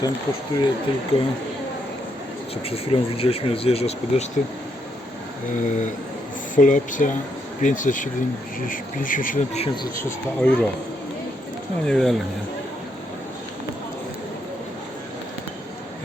ten kosztuje tylko, co przed chwilą widzieliśmy, zjeżdża z podeszty, e, full opcja 570 57 300 euro. No niewiele, nie?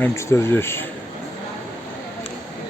M40.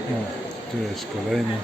No, tu jest kolejny.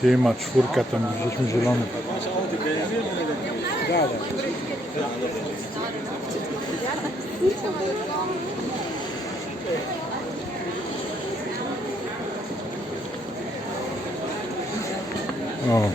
Cima, czwórka, tam widzieliśmy zielony. O.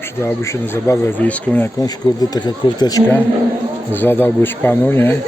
Przydałaby się na zabawę wiejską jakąś, kurde, taka kurteczka. Zadałbyś panu, nie?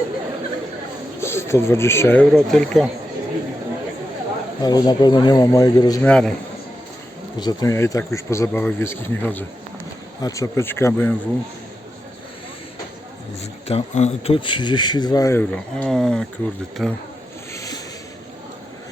120 euro tylko. Ale na pewno nie ma mojego rozmiaru. Poza tym ja i tak już po zabawach wiejskich nie chodzę. A czapeczka BMW. W- Tam, a, tu 32 euro. A kurde, to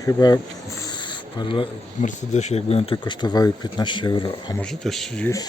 chyba w, Mercedesie one to kosztowały 15 euro, a może też 30.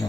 No.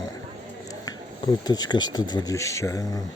Kurteczka 120 euro.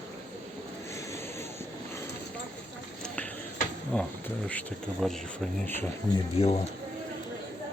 O, to już taka bardziej fajniejsza, nie biała,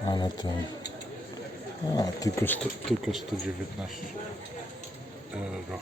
ale to a, tylko, 100, tylko 119 euro.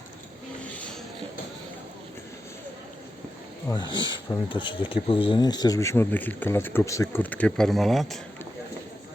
O, Jezu, pamiętacie takie powiedzenie? Chcesz być modny kilka lat, kopsy kurtkę parmalat,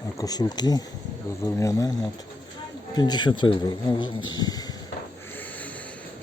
a koszulki bawełniane, no to 50 euro. No,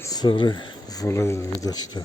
sorry, wolę wydać to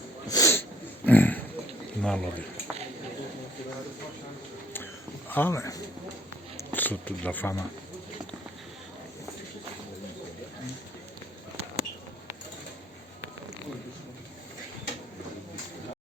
na lody. Ale co tu dla fana?